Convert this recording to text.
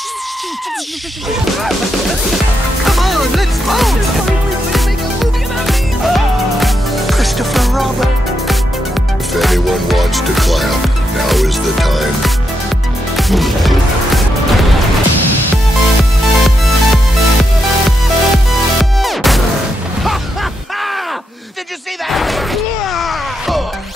Come on, let's go! Christopher Robin. If anyone wants to climb,